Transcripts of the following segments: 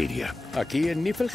Valkyria. ¿Aquí en Niflheim?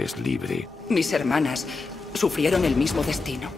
Eres libre. Mis hermanas sufrieron el mismo destino.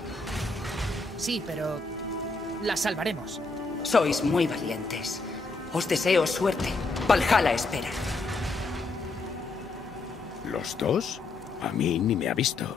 Sí, pero la salvaremos. Sois muy valientes. Os deseo suerte. Valhalla espera. ¿Los dos? A mí ni me ha visto.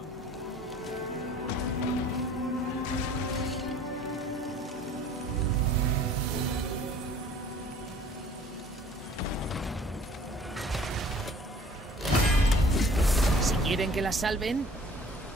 Quieren que la salven,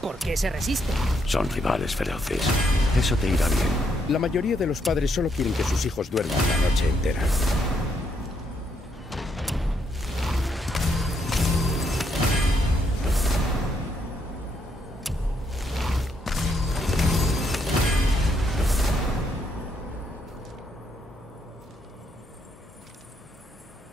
¿por qué se resisten? Son rivales feroces. Eso te irá bien. La mayoría de los padres solo quieren que sus hijos duerman la noche entera.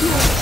Yeah.